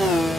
Oh.